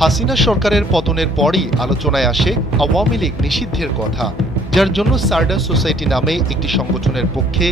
হাসিনা সরকারের পতনের পরই আলোচনায় আসে আওয়ামী লীগ নিষিদ্ধের কথা, যার জন্য সার্ডা সোসাইটি নামে একটি সংগঠনের পক্ষে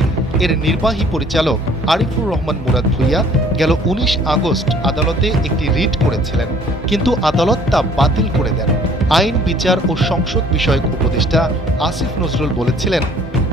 এর নির্বাহী পরিচালক আরিফুর রহমান মুরাদ ভুইয়া গেল উনিশ আগস্ট আদালতে একটি রিট করেছিলেন, কিন্তু আদালত তা বাতিল করে দেন। আইন, বিচার ও সংসদ বিষয়ক উপদেষ্টা আসিফ নজরুল বলেছিলেন,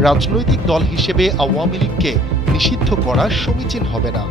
রাজনৈতিক দল হিসেবে আওয়ামী লীগকে নিষিদ্ধ করা সমীচীন হবে না।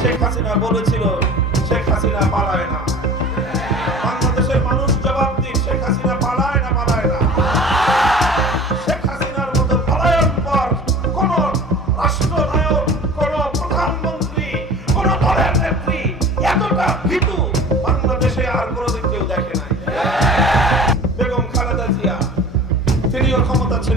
শেখ হাসিনা বলেছিল শেখ হাসিনা পালায় না বাংলাদেশের মানুষ জবাব দিক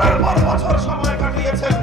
পর বছর সময় কাটিয়েছেন।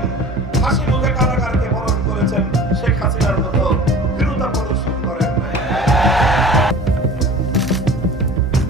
হাসি মুখে কারাগারকে বরণ করেছেন শেখ হাসিনার মতো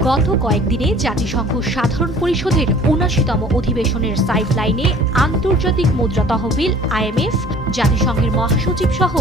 গত কয়েকদিনে জাতিসংঘ সাধারণ পরিষদের উনাশিতম অধিবেশনের সাইডলাইনে আন্তর্জাতিক মুদ্রা তহবিল আইএমএফ, জাতিসংঘের মহাসচিব সহ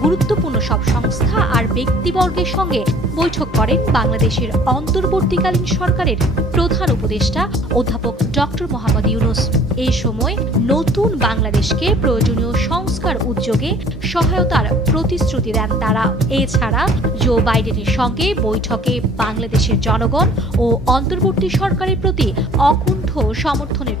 গুরুত্বপূর্ণ সব সংস্থা আর ব্যক্তিবর্গের সঙ্গে বৈঠক করেন বাংলাদেশের অন্তর্বর্তীকালীন সরকারের প্রধান উপদেষ্টা অধ্যাপক ডক্টর মোহাম্মদ ইউনুস। এই সময় নতুন বাংলাদেশকে প্রয়োজনীয় সংস্কার উদ্যোগে সহায়তার প্রতিশ্রুতি দেন তারা। এছাড়া জো বাইডেনের সঙ্গে বৈঠকে বাংলাদেশের জনগণ ও অন্তর্বর্তী সরকারের প্রতি অকুণ্ঠ সমর্থনের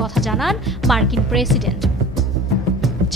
কথা জানান মার্কিন প্রেসিডেন্ট।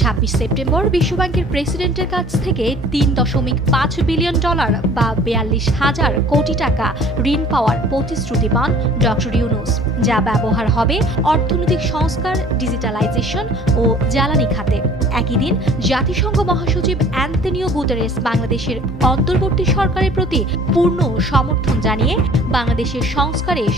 ছাব্বিশ সেপ্টেম্বর বিশ্বব্যাংকের প্রেসিডেন্টের কাছ থেকে তিন দশমিক পাঁচ বিলিয়ন ডলার বা বিয়াল্লিশ হাজার কোটি টাকা ঋণ পাওয়ার প্রতিশ্রুতি পান ডক্টর ইউনুস, যা ব্যবহার হবে অর্থনৈতিক সংস্কার, ডিজিটালাইজেশন ও জ্বালানি খাতে। একই দিন, জাতিসংঘ মহাসচিব অ্যান্টনিও গুতেরেস বাংলাদেশের অন্তর্বর্তী সরকারের প্রতি পূর্ণ সমর্থন জানিয়ে বাংলাদেশের সংস্কারে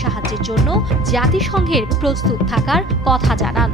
সাহায্যের জন্য জাতিসংঘের প্রস্তুত থাকার কথা জানান।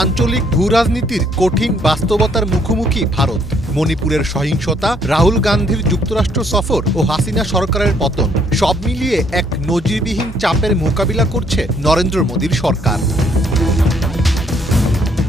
আঞ্চলিক ভূরাজনীতির কঠিন বাস্তবতার মুখোমুখি ভারত। মণিপুরের সহিংসতা, রাহুল গান্ধীর যুক্তরাষ্ট্র সফর ও হাসিনা সরকারের পতন, সব মিলিয়ে এক নজিরবিহীন চাপের মোকাবিলা করছে নরেন্দ্র মোদীর সরকার।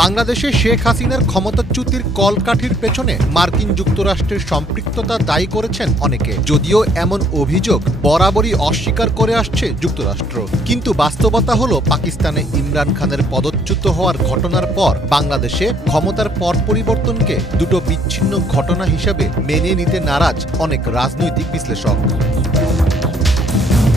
বাংলাদেশে শেখ হাসিনার ক্ষমতাচ্যুতির কলকাঠির পেছনে মার্কিন যুক্তরাষ্ট্রের সম্পৃক্ততা দায়ী করেছেন অনেকে। যদিও এমন অভিযোগ বরাবরই অস্বীকার করে আসছে যুক্তরাষ্ট্র। কিন্তু বাস্তবতা হলো, পাকিস্তানে ইমরান খানের পদচ্যুত হওয়ার ঘটনার পর বাংলাদেশে ক্ষমতার পর পরিবর্তনকে দুটো বিচ্ছিন্ন ঘটনা হিসেবে মেনে নিতে নারাজ অনেক রাজনৈতিক বিশ্লেষক।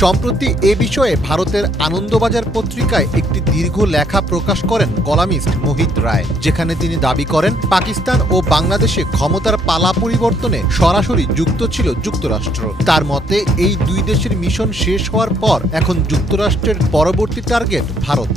সম্প্রতি এ বিষয়ে ভারতের আনন্দবাজার পত্রিকায় একটি দীর্ঘ লেখা প্রকাশ করেন কলামিস্ট মোহিত রায়, যেখানে তিনি দাবি করেন, পাকিস্তান ও বাংলাদেশে ক্ষমতার পালা পরিবর্তনে সরাসরি যুক্ত ছিল যুক্তরাষ্ট্র। তার মতে, এই দুই দেশের মিশন শেষ হওয়ার পর এখন যুক্তরাষ্ট্রের পরবর্তী টার্গেট ভারত।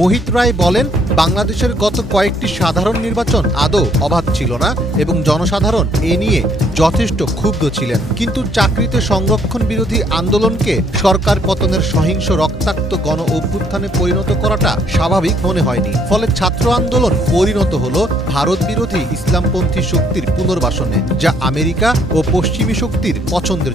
মোহিত রায় বলেন, বাংলাদেশের গত কয়েকটি সাধারণ নির্বাচন আদৌ অবাধ ছিল না এবং জনসাধারণ এ নিয়ে যথেষ্ট ক্ষুব্ধ ছিলেন। কিন্তু চাকরিতে সংরক্ষণ বিরোধী আন্দোলনকে সরকার পতনের সহিংস রক্তাক্ত গণ অভ্যুত্থানে পরিণত করাটা স্বাভাবিক মনে হয়নি। ফলে ছাত্র আন্দোলন পরিণত হল ভারত বিরোধী ইসলামপন্থী শক্তির পুনর্বাসনে, যা আমেরিকা ও পশ্চিমী শক্তির পছন্দের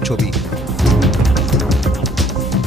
ছবি।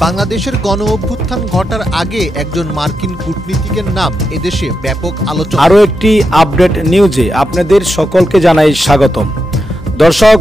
বাংলাদেশের গণ অভ্যুত্থান ঘটার আগে একজন মার্কিন কূটনীতিকের নাম এদেশে ব্যাপক আলোচনা। আরও একটি আপডেট নিউজে আপনাদের সকলকে জানাই স্বাগতম। দর্শক,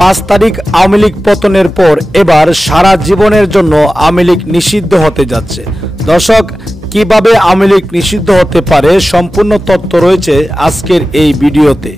পাঁচ তারিখ আওয়ামী লীগ পতনের পর এবার সারা জীবনের জন্য আওয়ামী লীগ নিষিদ্ধ হতে যাচ্ছে। দর্শক, কীভাবে আওয়ামী লীগ নিষিদ্ধ হতে পারে সম্পূর্ণ তথ্য রয়েছে আজকের এই ভিডিওতে।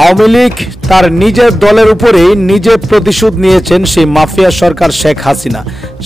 আওয়ামী লীগ তার নিজের দলের উপরেই নিজে প্রতিশোধ নিয়েছেন সেই মাফিয়া সরকার শেখ হাসিনা।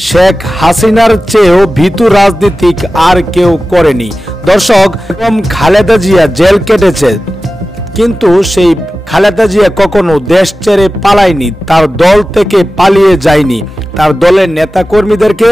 শেখ হাসিনার চেয়েও ভীতু রাজনীতিক আর কেউ করেনি। দর্শক খালেদা জিয়া জেল কেটেছে, কিন্তু সেই খালেদা জিয়া কখনো দেশ ছেড়ে পালায়নি, তার দল থেকে পালিয়ে যায়নি। তার দলের নেতাকর্মীদেরকে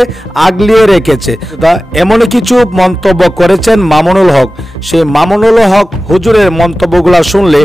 আগলিয়ে রেখেছে। তা এমনই কিছু মন্তব্য করেছেন মামুনুল হক। সেই মামুনুল হক হুজুরের মন্তব্যগুলো শুনলে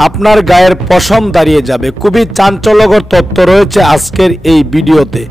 আপনার গায়ের পশম দাঁড়িয়ে যাবে। খুবই চাঞ্চল্যকর তথ্য রয়েছে আজকের এই ভিডিওতে।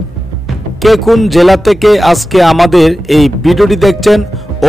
কে কোন জেলা থেকে আজকে আমাদের এই ভিডিওটি দেখছেন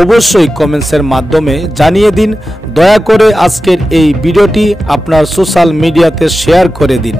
অবশ্যই কমেন্টসের মাধ্যমে জানিয়ে দিন। দয়া করে আজকের এই ভিডিওটি আপনার সোশ্যাল মিডিয়াতে শেয়ার করে দিন।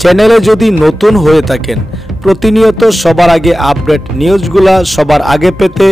চ্যানেলে যদি নতুন হয়ে থাকেন প্রতিনিয়ত সবার আগে আপডেট নিউজগুলা সবার আগে পেতে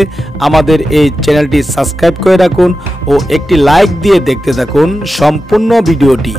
আমাদের এই চ্যানেলটি সাবস্ক্রাইব করে রাখুন ও একটি লাইক দিয়ে দেখতে থাকুন সম্পূর্ণ ভিডিওটি।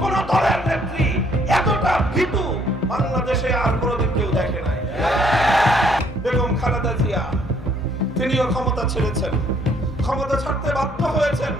কোন দলের নেত্রী এতটা বাংলাদেশে আর তিনিও ক্ষমতা ছেড়েছেন। ক্ষমতা ছাড়তে বাধ্য হয়েছেন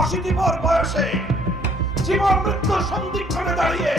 অশীতিপর বয়সে। জীবন মৃত্যু সন্ধিক্ষণে দাঁড়িয়ে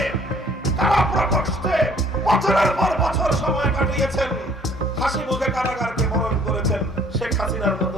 তারা প্রকোষ্ঠে বছরের পর বছর সময় কাটিয়েছেন। হাসি মুখে কারাগারকে বরণ করেছেন শেখ হাসিনার মতো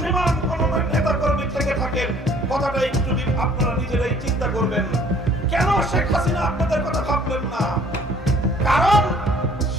বুদ্ধিমান কোন নেতা কর্মী থেকে থাকেন, কথাটা একটু আপনারা নিজেরাই চিন্তা করবেন। কেন শেখ হাসিনা আপনাদের কথা ভাবলেন না? কারণ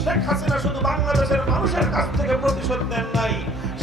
শেখ হাসিনা শুধু বাংলাদেশের মানুষের কাছ থেকে প্রতিশোধ নেন নাই,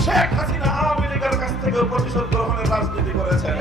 শেখ হাসিনা আওয়ামী লীগের কাছ থেকেও প্রতিশোধ গ্রহণের রাজনীতি করেছেন।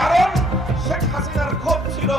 কারণ শেখ হাসিনার ক্ষোভ ছিল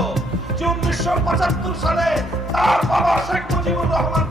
যে উনিশশো পঁচাত্তর সালে তার বাবা শেখ মুজিবুর রহমানকে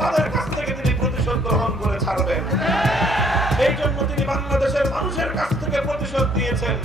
তাদের কাছ থেকে তিনি প্রতিশোধ গ্রহণ করে ছাড়বেন। এই জন্য তিনি বাংলাদেশের মানুষের কাছ থেকে প্রতিশোধ দিয়েছেন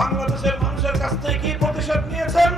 বাংলাদেশের মানুষের কাছ থেকে কি প্রতিশোধ নিয়েছেন?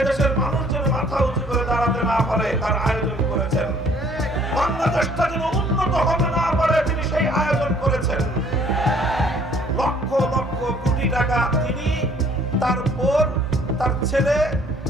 এদেশের মানুষ যেন মাথা উঁচু করে দাঁড়াতে না পারে, তার আয়োজন করেছেন। বাংলাদেশটা যেন উন্নত হতে না পারে, তিনি সেই আয়োজন করেছেন। লক্ষ লক্ষ কোটি টাকা তিনি তার বোন, তার ছেলে,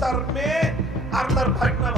তার মেয়ে আর তার ভাগনা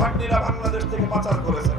বাংলাদেশ থেকে পাচার করেছেন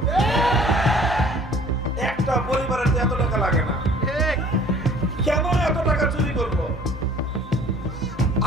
একটা পরিবারের এত টাকা লাগে না। কেন এত টাকা চুরি করব?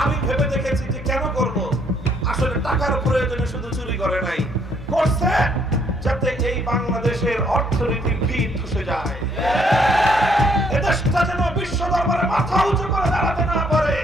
আমি ভেবে দেখেছি যে কেন করব? আসলে টাকার প্রয়োজনে শুধু চুরি করে নাই, করছে যাতে এই বাংলাদেশের অর্থনীতির ভিত ধসে যায়। এদেশটা যেন বিশ্ব দরবারে মাথা উঁচু করে দাঁড়াতে না পারে।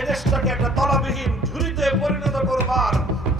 এদেশটাকে একটা তলাবিহীন ঝুড়িতে পরিণত করবার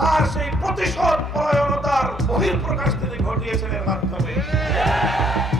তার সেই প্রতিশোধ পরায়ণতার বহিঃপ্রকাশ তিনি ঘটিয়েছেন এর মাধ্যমে।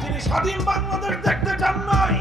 তিনি স্বাধীন বাংলাদেশ দেখতে চান নাই।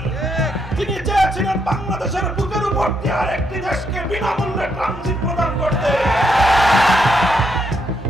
তিনি চেয়েছিলেন বাংলাদেশের বুকের উপর দিয়ে আরেকটি দেশকে বিনামূল্যে ট্রানজিট প্রদান করতে।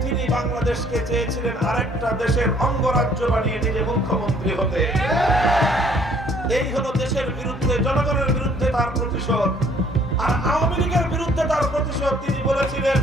তিনি বাংলাদেশকে চেয়েছিলেন আরেকটা দেশের অঙ্গরাজ্য বানিয়ে নিজে মুখ্যমন্ত্রী হতে। এই হলো দেশের বিরুদ্ধে, জনগণের বিরুদ্ধে তার প্রতিশোধ। আর আওয়ামী লীগের বিরুদ্ধে তার প্রতিশোধ তিনি বলেছিলেন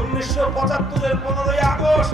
উনিশশো পঁচাত্তরের পনেরোই আগস্ট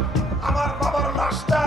আমার বাবার লাশটা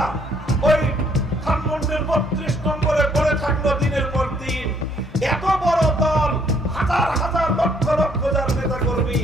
ওই বত্রিশ নম্বরে পড়ে থাকল দিনের পর দিন। এত বড় দল, হাজার হাজার লক্ষ লক্ষ যার নেতা কর্মী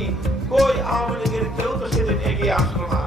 আওয়ামী লীগের কেউ তো সেদিন এগিয়ে আসলো না।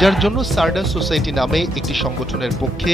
যার জন্য সার্ডাস সোসাইটি নামে একটি সংগঠনের পক্ষে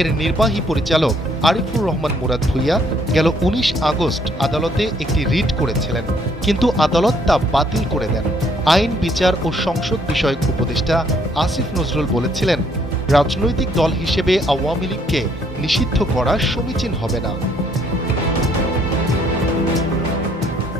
এর নির্বাহী পরিচালক আরিফুর রহমান মুরাদ ভুইয়া গেল উনিশ আগস্ট আদালতে একটি রিট করেছিলেন। কিন্তু আদালত তা বাতিল করে দেন। আইন, বিচার ও সংসদ বিষয়ক উপদেষ্টা আসিফ নজরুল বলেছিলেন, রাজনৈতিক দল হিসেবে আওয়ামী লীগকে নিষিদ্ধ করা সমীচীন হবে না।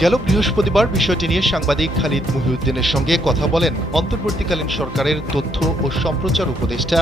গেল বৃহস্পতিবার বিষয়টি নিয়ে সাংবাদিক খালিদ মহিউদ্দিনের সঙ্গে কথা বলেন অন্তর্বর্তীকালীন সরকারের তথ্য ও সম্প্রচার উপদেষ্টা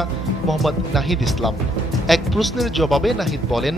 মোহাম্মদ নাহিদ ইসলাম। এক প্রশ্নের জবাবে নাহিদ বলেন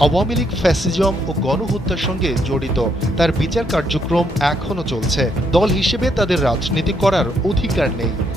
আওয়ামী লীগ, ফ্যাসিজম ও গণহত্যার সঙ্গে জড়িত। তার বিচার কার্যক্রম এখনও চলছে। দল হিসেবে তাদের রাজনীতি করার অধিকার নেই।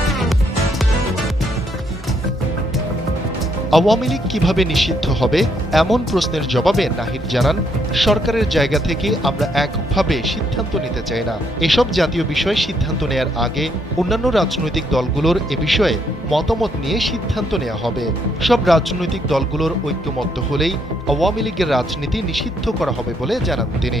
আওয়ামী লীগ কীভাবে নিষিদ্ধ হবে? এমন প্রশ্নের জবাবে নাহিদ জানান, সরকারের জায়গা থেকে আমরা একভাবে সিদ্ধান্ত নিতে চাই না। এসব জাতীয় বিষয়ে সিদ্ধান্ত নেয়ার আগে অন্যান্য রাজনৈতিক দলগুলোর এ বিষয়ে মতামত নিয়ে সিদ্ধান্ত নেওয়া হবে। সব রাজনৈতিক দলগুলোর ঐক্যমত্য হলেই আওয়ামী লীগের রাজনীতি নিষিদ্ধ করা হবে বলে জানান তিনি।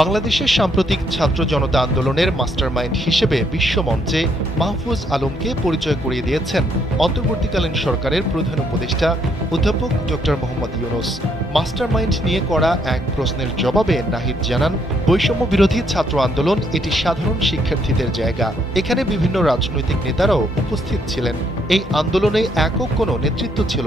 বাংলাদেশের সাম্প্রতিক ছাত্র জনতা আন্দোলনের মাস্টারমাইন্ড হিসেবে বিশ্বমঞ্চে মাহফুজ আলমকে পরিচয় করিয়ে দিয়েছেন। অন্তর্বর্তীকালীন সরকারের প্রধান উপদেষ্টা অধ্যাপক ড মোহাম্মদ ইউনুস। মাস্টারমাইন্ড নিয়ে করা এক প্রশ্নের জবাবে নাহিদ জানান, বৈষম্য বিরোধী ছাত্র আন্দোলন এটি সাধারণ শিক্ষার্থীদের জায়গা। এখানে বিভিন্ন রাজনৈতিক নেতারাও উপস্থিত ছিলেন। এই আন্দোলনে একক কোনো নেতৃত্ব ছিল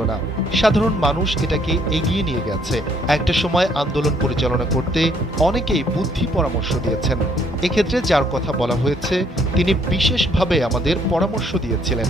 না। সাধারণ মানুষ এটাকে এগিয়ে নিয়ে গেছে। একটা সময় আন্দোলন পরিচালনা করতে অনেকেই বুদ্ধি পরামর্শ দিয়েছেন। এক্ষেত্রে যার কথা বলা হয়েছে, তিনি বিশেষভাবে আমাদের পরামর্শ দিয়েছিলেন।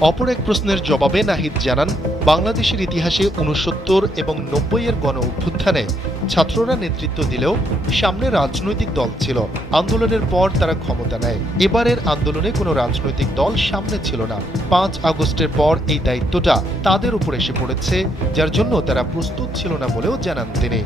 অপর এক প্রশ্নের জবাবে নাহিদ জানান, বাংলাদেশের ইতিহাসে উনসত্তর এবং নব্বই এর গণ অভ্যুত্থানে ছাত্ররা নেতৃত্ব দিলেও সামনে রাজনৈতিক দল ছিল। আন্দোলনের পর তারা ক্ষমতা নেয়। এবারের আন্দোলনে কোনো রাজনৈতিক দল সামনে ছিল না। পাঁচ আগস্টের পর এই দায়িত্বটা তাদের উপর এসে পড়েছে, যার জন্য তারা প্রস্তুত ছিল না বলেও জানান তিনি।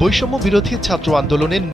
বৈষম্য বিরোধী ছাত্র আন্দোলনের